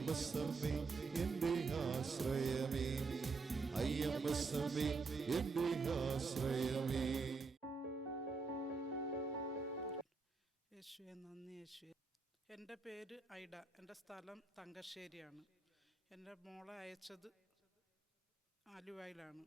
അയ്യമ്പസമ്മേ എന്റെ ആശ്രയമേ. അയ്യമ്പസമ്മേ എന്റെ ആശ്രയമേ. യേശുവെ നന്ദി യേശുവെ. എന്റെ പേര് ഐഡ. എന്റെ സ്ഥലം തങ്കശ്ശേരിയാണ്. എന്റെ മോളെ അയച്ചത് ആലുവയിലാണ്.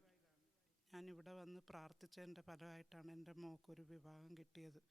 ഞാനിവിടെ വന്ന് പ്രാർത്ഥിച്ചതിന്റെ ഫലമായിട്ടാണ് എന്റെ മോൾക്കൊരു വിവാഹം കിട്ടിയത്.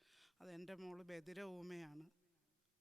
അത് എന്റെ മോൾ ബദിര ഊമയാണ്.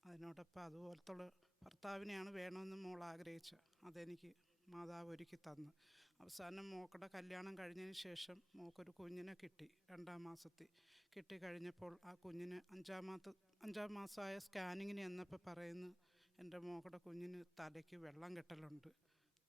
അതിനോടൊപ്പം അതുപോലത്തുള്ള ഭർത്താവിനെയാണ് വേണമെന്ന് മോൾ ആഗ്രഹിച്ചത്. അതെനിക്ക് മാതാവ് ഒരുക്കി തന്നു. അവസാനം മോക്കടെ കല്യാണം കഴിഞ്ഞതിന് ശേഷം മോക്കൊരു കുഞ്ഞിനെ കിട്ടി രണ്ടാം മാസത്തിൽ. കിട്ടിക്കഴിഞ്ഞപ്പോൾ ആ കുഞ്ഞിന് അഞ്ചാം മാസ അഞ്ചാം മാസമായ സ്കാനിങ്ങിന് എന്നപ്പോൾ പറയുന്നു എന്റെ മോക്കടെ കുഞ്ഞിന് തലയ്ക്ക് വെള്ളം കെട്ടലുണ്ട്.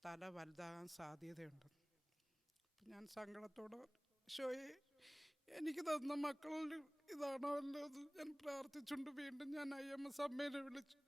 തല വലുതാകാൻ സാധ്യതയുണ്ട്. ഞാൻ സങ്കടത്തോടെ ഷോയെ എനിക്ക് തന്ന മക്കളുടെ ഇതാണോ അല്ലത്? ഞാൻ പ്രാർത്ഥിച്ചുകൊണ്ട് വീണ്ടും ഞാൻ ഐ എം എസ് അമ്മേനെ വിളിച്ചു.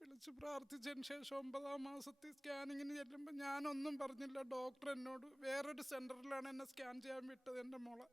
വിളിച്ച് പ്രാർത്ഥിച്ചതിന് ശേഷം ഒമ്പതാം മാസത്തിൽ സ്കാനിങ്ങിന് ചെല്ലുമ്പോൾ ഞാനൊന്നും പറഞ്ഞില്ല. ഡോക്ടർ എന്നോട് വേറൊരു സെന്ററിലാണ് എന്നെ സ്കാൻ ചെയ്യാൻ വിട്ടത് എന്റെ മോളെ.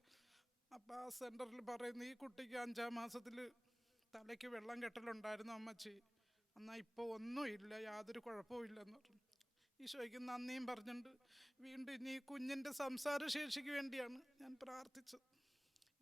അപ്പോൾ ആ സെന്ററിൽ പറയുന്നു ഈ കുട്ടിക്ക് അഞ്ചാം മാസത്തിൽ തലയ്ക്ക് വെള്ളം കെട്ടലുണ്ടായിരുന്നു അമ്മച്ചി. എന്നാൽ ഇപ്പോൾ ഒന്നുമില്ല യാതൊരു കുഴപ്പവും ഇല്ലെന്ന് പറഞ്ഞു. ഈശോയ്ക്ക് നന്ദിയും പറഞ്ഞിട്ടുണ്ട് വീണ്ടും ഇനി കുഞ്ഞിന്റെ സംസാര സംസാരശേഷിക്ക് വേണ്ടിയാണ് ഞാൻ പ്രാർത്ഥിച്ചത്.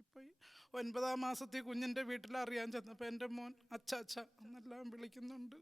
ഇപ്പോൾ ഈ ഒൻപതാം മാസത്തെ കുഞ്ഞിന്റെ വീട്ടിൽ അറിയാൻ ചെന്നപ്പോൾ എന്റെ മോൻ അച്ചാച്ച എന്നെല്ലാം വിളിക്കുന്നുണ്ട്.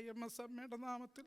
ഐ എം എസ് അമ്മയുടെ നാമത്തിൽ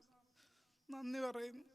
നന്ദി പറയുന്നു.